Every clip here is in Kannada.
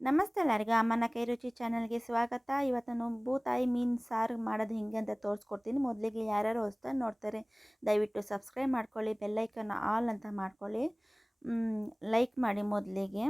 ನಮಸ್ತೆ ಎಲ್ಲರಿಗೂ, ಅಮ್ಮನ ಕೈ ರುಚಿ ಚಾನಲ್ಗೆ ಸ್ವಾಗತ. ಇವತ್ತು ನಾನು ಭೂತಾಯಿ ಮೀನು ಸಾರು ಮಾಡೋದು ಹೇಗೆ ಅಂತ ತೋರಿಸ್ಕೊಡ್ತೀನಿ. ಮೊದಲಿಗೆ ಯಾರ್ಯಾರು ಹೊಸ್ತಾರೆ ನೋಡ್ತಾರೆ, ದಯವಿಟ್ಟು ಸಬ್ಸ್ಕ್ರೈಬ್ ಮಾಡ್ಕೊಳ್ಳಿ ಬೆಲ್ಲೈಕನ್ ಆಲ್ ಅಂತ ಮಾಡ್ಕೊಳ್ಳಿ. ಲೈಕ್ ಮಾಡಿ ಮೊದಲಿಗೆ.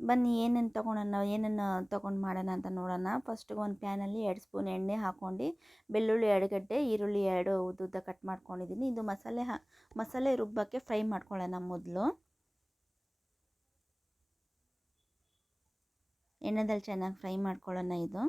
ಬನ್ನಿ, ಏನೇನು ತೊಗೊಳೋಣ ಏನನ್ನು ತೊಗೊಂಡು ಮಾಡೋಣ ಅಂತ ನೋಡೋಣ. ಫಸ್ಟಿಗೆ ಒಂದು ಪ್ಯಾನಲ್ಲಿ ಎರಡು ಸ್ಪೂನ್ ಎಣ್ಣೆ ಹಾಕ್ಕೊಂಡು, ಬೆಳ್ಳುಳ್ಳಿ ಎರಡು ಗಡ್ಡೆ ಈರುಳ್ಳಿ ಎರಡು ಉದ್ದುದ್ದ ಕಟ್ ಮಾಡ್ಕೊಂಡಿದ್ದೀನಿ. ಇದು ಮಸಾಲೆ ಹಾ, ಮಸಾಲೆ ರುಬ್ಬಕ್ಕೆ ಫ್ರೈ ಮಾಡ್ಕೊಳ್ಳೋಣ ಮೊದಲು. ಎಣ್ಣೆದಲ್ಲಿ ಚೆನ್ನಾಗಿ ಫ್ರೈ ಮಾಡ್ಕೊಳ್ಳೋಣ ಇದು.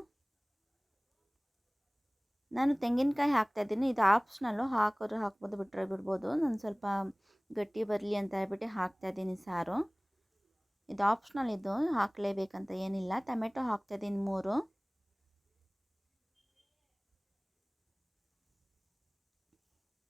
ನಾನು ತೆಂಗಿನಕಾಯಿ ಹಾಕ್ತಾಯಿದ್ದೀನಿ ಇದು ಆಪ್ಷನಲ್ಲು ಹಾಕೋರು ಹಾಕ್ಬೋದು ಬಿಟ್ಟರೆ ಬಿಡ್ಬೋದು. ನಾನು ಸ್ವಲ್ಪ ಗಟ್ಟಿ ಬರಲಿ ಅಂತ ಹೇಳ್ಬಿಟ್ಟು ಹಾಕ್ತಾಯಿದ್ದೀನಿ ಸಾರು. ಇದು ಆಪ್ಷನಲ್ ಇದು, ಹಾಕಲೇಬೇಕಂತ ಏನಿಲ್ಲ. ಟೊಮೆಟೊ ಹಾಕ್ತಾಯಿದ್ದೀನಿ ಮೂರು.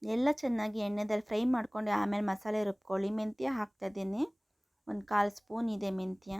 ಎಲ್ಲ ಚೆನ್ನಾಗಿ ಎಣ್ಣೆದಲ್ಲಿ ಫ್ರೈ ಮಾಡ್ಕೊಂಡು ಆಮೇಲೆ ಮಸಾಲೆ ರುಬ್ಕೊಳ್ಳಿ. ಮೆಂತ್ಯ ಹಾಕ್ತಾಯಿದ್ದೀನಿ ಒಂದು ಕಾಲು ಸ್ಪೂನ್ ಇದೆ ಮೆಂತ್ಯ.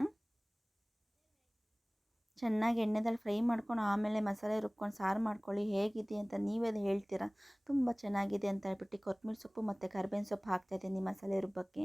ಚೆನ್ನಾಗಿ ಎಣ್ಣೆದಲ್ಲಿ ಫ್ರೈ ಮಾಡ್ಕೊಂಡು ಆಮೇಲೆ ಮಸಾಲೆ ರುಬ್ಕೊಂಡು ಸಾರು ಮಾಡ್ಕೊಳ್ಳಿ, ಹೇಗಿದೆ ಅಂತ ನೀವೇ ಹೇಳ್ತೀರಾ? ತುಂಬ ಚೆನ್ನಾಗಿದೆ ಅಂತ ಹೇಳ್ಬಿಟ್ಟು ಕೊತ್ತಂಬರಿ ಸೊಪ್ಪು ಮತ್ತು ಕರ್ಬೇವಿನ ಸೊಪ್ಪು ಹಾಕ್ತಾಯಿದ್ದೀನಿ ಮಸಾಲೆ ರುಬ್ಬಕ್ಕೆ.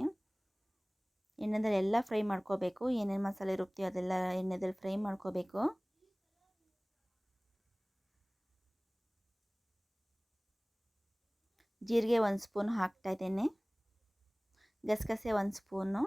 ಎಣ್ಣೆದಲ್ಲಿ ಎಲ್ಲ ಫ್ರೈ ಮಾಡ್ಕೋಬೇಕು, ಏನೇನು ಮಸಾಲೆ ರುಬ್ತೀವಿ ಅದೆಲ್ಲ ಎಣ್ಣೆದಲ್ಲಿ ಫ್ರೈ ಮಾಡ್ಕೋಬೇಕು. ಜೀರಿಗೆ ಒಂದು ಸ್ಪೂನ್ ಹಾಕ್ತಾಯಿದ್ದೇನೆ ಗಸಗಸೆ ಒಂದು ಸ್ಪೂನು.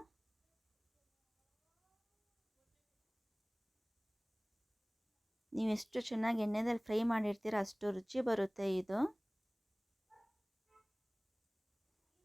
ನೀವು ಎಷ್ಟು ಚೆನ್ನಾಗಿ ಎಣ್ಣೆದಲ್ಲಿ ಫ್ರೈ ಮಾಡಿರ್ತೀರ ಅಷ್ಟು ರುಚಿ ಬರುತ್ತೆ ಇದು.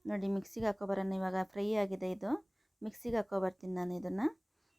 ನೋಡಿ ಮಿಕ್ಸಿಗೆ ಹಾಕೊಬರೋಣ ಇವಾಗ ಫ್ರೈ ಆಗಿದೆ ಇದು. ಮಿಕ್ಸಿಗೆ ಹಾಕೊಬರ್ತೀನಿ ನಾನು ಇದನ್ನು.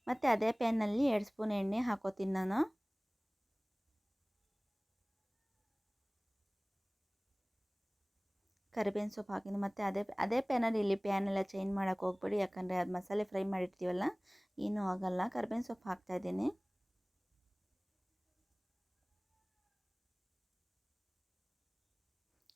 ಮತ್ತು ಅದೇ ಪ್ಯಾನಲ್ಲಿ ಎರಡು ಸ್ಪೂನ್ ಎಣ್ಣೆ ಹಾಕೋತೀನಿ ನಾನು. ಕರಿಬೇವಿನ ಸೊಪ್ಪು ಹಾಕಿದ್ದೀನಿ ಮತ್ತು ಅದೇ ಅದೇ ಪ್ಯಾನಲ್ಲಿ ಇಲ್ಲಿ ಪ್ಯಾನೆಲ್ಲ ಚೇಂಜ್ ಮಾಡೋಕ್ಕೆ ಹೋಗ್ಬೇಡಿ, ಯಾಕಂದರೆ ಅದು ಮಸಾಲೆ ಫ್ರೈ ಮಾಡಿರ್ತೀವಲ್ಲ, ಏನೂ ಆಗೋಲ್ಲ. ಕರಿಬೇವಿನ ಸೊಪ್ಪು ಹಾಕ್ತಾಯಿದ್ದೀನಿ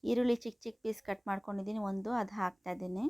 ಈರುಳ್ಳಿ ಚಿಕ್ಕ ಚಿಕ್ಕ ಪೀಸ್ ಕಟ್ ಮಾಡ್ಕೊಂಡಿದ್ದೀನಿ. ಒಂದು, ಅದು ಹಾಕ್ತಾ ಇದ್ದೀನಿ.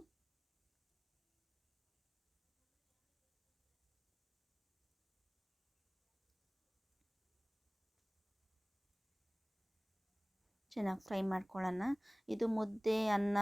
ಚೆನ್ನಾಗಿ ಫ್ರೈ ಮಾಡ್ಕೊಳ್ಳೋಣ. ಇದು ಮುದ್ದೆ, ಅನ್ನ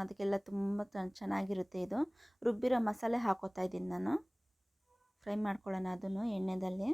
ಅದಕ್ಕೆಲ್ಲ ತುಂಬ ಚೆನ್ನಾಗಿರುತ್ತೆ ಇದು. ರುಬ್ಬಿರೋ ಮಸಾಲೆ ಹಾಕೋತಾ ಇದ್ದೀನಿ ನಾನು. ಫ್ರೈ ಮಾಡ್ಕೊಳ್ಳೋಣ ಅದನ್ನು ಎಣ್ಣೆದಲ್ಲಿ.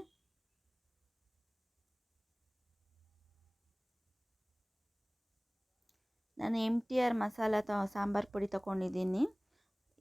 ನಾನು ಎಂ ಟಿ ಆರ್ ಮಸಾಲ ತ, ಸಾಂಬಾರು ಪುಡಿ ತೊಗೊಂಡಿದ್ದೀನಿ.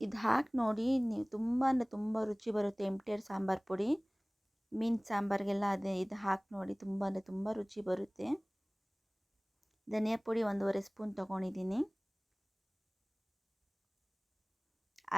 ಇದು ಹಾಕಿ ನೋಡಿ, ನೀವು ತುಂಬ ಅಂದರೆ ತುಂಬ ರುಚಿ ಬರುತ್ತೆ ಎಂ ಟಿ ಆರ್ ಸಾಂಬಾರು ಪುಡಿ. ಮೀನು ಸಾಂಬಾರಿಗೆಲ್ಲ ಅದೇ, ಇದು ಹಾಕಿ ನೋಡಿ, ತುಂಬ ಅಂದರೆ ತುಂಬ ರುಚಿ ಬರುತ್ತೆ. ಧನಿಯಾ ಪುಡಿ ಒಂದೂವರೆ ಸ್ಪೂನ್ ತೊಗೊಂಡಿದ್ದೀನಿ.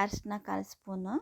ಅರಿಶಿನ ಕಾಲು ಸ್ಪೂನು.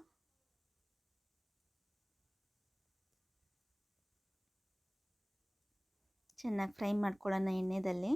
ಚೆನ್ನಾಗಿ ಫ್ರೈ ಮಾಡ್ಕೊಳ್ಳೋಣ ಎಣ್ಣೆದಲ್ಲಿ.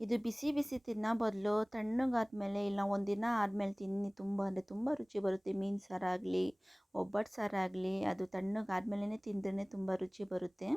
ಇದು ಬಿಸಿ ಬಿಸಿ ತಿನ್ನೋ ಬದಲು ತಣ್ಣಗಾದ್ಮೇಲೆ ಇಲ್ಲ ಒಂದಿನ ಆದಮೇಲೆ ತಿನ್ನಿ ತುಂಬ, ಅಂದರೆ ತುಂಬ ರುಚಿ ಬರುತ್ತೆ. ಮೀನು ಸಾರಾಗಲಿ ಒಬ್ಬಟ್ಟು ಸಾರಾಗಲಿ ಅದು ತಣ್ಣಗಾದ್ಮೇಲೆ ತಿಂದ್ರೇ ತುಂಬ ರುಚಿ ಬರುತ್ತೆ.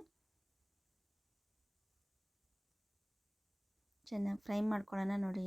ಚೆನ್ನಾಗಿ ಫ್ರೈ ಮಾಡ್ಕೊಳ್ಳೋಣ ನೋಡಿ.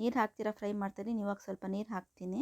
ನೀರು ಹಾಕ್ತೀರಾ ಫ್ರೈ ಮಾಡ್ತೀನಿ ಇವಾಗ ಸ್ವಲ್ಪ ನೀರು ಹಾಕ್ತೀನಿ.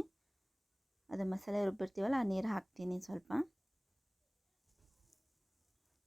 ಅದು ಮಸಾಲೆ ರುಬ್ಬಿರ್ತೀವಲ್ಲ, ಆ ನೀರು ಹಾಕ್ತೀನಿ ಸ್ವಲ್ಪ.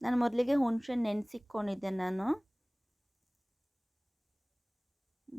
ನಾನು ಮೊದಲಿಗೆ ಹುಣಸೆ ನೆನೆಸಿಕ್ಕೊಂಡಿದ್ದೆ ನಾನು.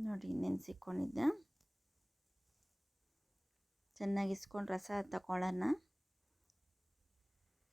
ನೋಡಿ ನೆನೆಸಿಕೊಂಡಿದ್ದೆ. ಚೆನ್ನಾಗಿ ಇಸ್ಕೊಂಡು ರಸ ತಗೊಳ್ಳೋಣ.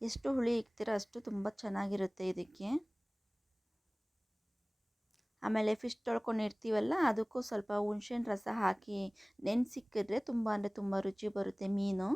ಎಷ್ಟು ಹುಳಿ ಇಕ್ತೀರೋ ಅಷ್ಟು ತುಂಬ ಚೆನ್ನಾಗಿರುತ್ತೆ ಇದಕ್ಕೆ. ಆಮೇಲೆ ಫಿಶ್ ತೊಳ್ಕೊಂಡಿರ್ತೀವಲ್ಲ, ಅದಕ್ಕೂ ಸ್ವಲ್ಪ ಹುಣ್ಸೆಹಣ್ಣು ರಸ ಹಾಕಿ ನೆನೆಸಿಕ್ಕಿದ್ರೆ ತುಂಬ ಅಂದರೆ ತುಂಬ ರುಚಿ ಬರುತ್ತೆ ಮೀನು.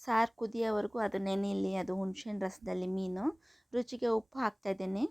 ಸಾರು ಕುದಿಯೋವರೆಗೂ ಅದು ನೆನೆಯಲ್ಲಿ ಅದು ಹುಣ್ಸೆಹಣ್ಣು ರಸದಲ್ಲಿ ಮೀನು. ರುಚಿಗೆ ಉಪ್ಪು ಹಾಕ್ತಾಯಿದ್ದೀನಿ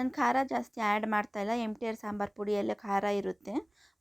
ನಾನು ಖಾರ ಜಾಸ್ತಿ ಆ್ಯಡ್ ಮಾಡ್ತಾಯಿಲ್ಲ ಎಂ ಟಿ ಆರ್ ಸಾಂಬಾರು ಪುಡಿಯಲ್ಲೇ ಖಾರ ಇರುತ್ತೆ.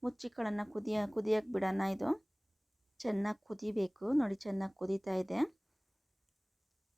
ಮುಚ್ಚಿಕಳನ್ನು ಕುದಿಯ ಕುದಿಯೋಕ್ಕೆ ಬಿಡೋಣ ಇದು. ಚೆನ್ನಾಗಿ ಕುದಿಬೇಕು. ನೋಡಿ ಚೆನ್ನಾಗಿ ಕುದೀತಾ ಇದೆ.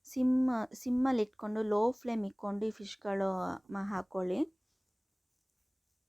ಸಿಮ್ಮ, ಸಿಮ್ಮಲ್ಲಿ ಇಟ್ಕೊಂಡು ಲೋ ಫ್ಲೇಮ್ ಇಟ್ಕೊಂಡು ಈ ಫಿಶ್ಗಳು ಹಾಕ್ಕೊಳ್ಳಿ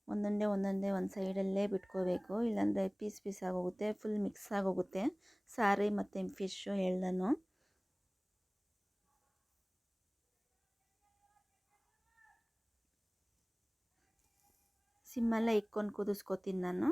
ಒಂದೊಂದೇ ಒಂದೊಂದೇ ಒಂದು ಸೈಡಲ್ಲೇ ಬಿಟ್ಕೋಬೇಕು. ಇಲ್ಲಾಂದರೆ ಪೀಸ್ ಪೀಸ್ ಆಗೋಗುತ್ತೆ. ಫುಲ್ ಮಿಕ್ಸ್ ಆಗೋಗುತ್ತೆ. ಸಾರಿ ಮತ್ತು ಫಿಶ್ಶು ಹೇಳ್ದನು ಸಿಮ್ಮೆಲ್ಲ ಇಕ್ಕೊಂಡು ಕುದಿಸ್ಕೊತೀನಿ ನಾನು.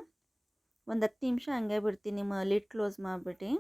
ಒಂದು ಹತ್ತು ನಿಮಿಷ ಹಂಗೆ ಬಿಡ್ತೀನಿ, ಮ, ಲಿಡ್ ಕ್ಲೋಸ್ ಮಾಡಿಬಿಟ್ಟು.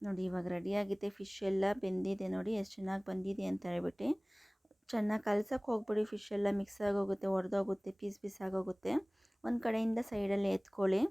ನೋಡಿ, ಇವಾಗ ರೆಡಿಯಾಗಿದೆ ಫಿಶ್ ಎಲ್ಲ ಬೆಂದಿದೆ ನೋಡಿ, ಎಷ್ಟು ಚೆನ್ನಾಗಿ ಬಂದಿದೆ ಅಂತ ಹೇಳ್ಬಿಟ್ಟು. ಚೆನ್ನಾಗಿ ಕಲ್ಸೋಕ್ಕೆ ಹೋಗ್ಬಿಡಿ, ಫಿಶ್ ಎಲ್ಲ ಮಿಕ್ಸ್ ಆಗೋಗುತ್ತೆ ಒಡೆದೋಗುತ್ತೆ ಪೀಸ್ ಪೀಸ್ ಆಗೋಗುತ್ತೆ. ಒಂದು ಕಡೆಯಿಂದ ಸೈಡಲ್ಲಿ ಎತ್ಕೊಳ್ಳಿ.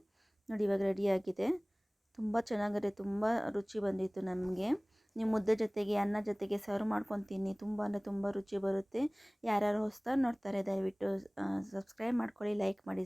ನೋಡಿ, ಇವಾಗ ರೆಡಿಯಾಗಿದೆ ತುಂಬ ಚೆನ್ನಾಗಿದೆ, ತುಂಬ ರುಚಿ ಬಂದಿತ್ತು ನಮಗೆ. ನೀವು ಮುದ್ದೆ ಜೊತೆಗೆ, ಅನ್ನ ಜೊತೆಗೆ ಸರ್ವ್ ಮಾಡ್ಕೊಂಡು ತಿನ್ನಿ ತುಂಬ ಅಂದರೆ ತುಂಬ ರುಚಿ ಬರುತ್ತೆ. ಯಾರ್ಯಾರು ಹೊಸ್ದಾಗಿ ನೋಡ್ತಾರೆ, ದಯವಿಟ್ಟು ಸಬ್ಸ್ಕ್ರೈಬ್ ಮಾಡ್ಕೊಳ್ಳಿ ಲೈಕ್ ಮಾಡಿ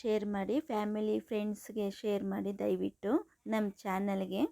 ಶೇರ್ ಮಾಡಿ ಫ್ಯಾಮಿಲಿ ಫ್ರೆಂಡ್ಸ್ಗೆ ಶೇರ್ ಮಾಡಿ, ದಯವಿಟ್ಟು ನಮ್ಮ ಚಾನಲ್ಗೆ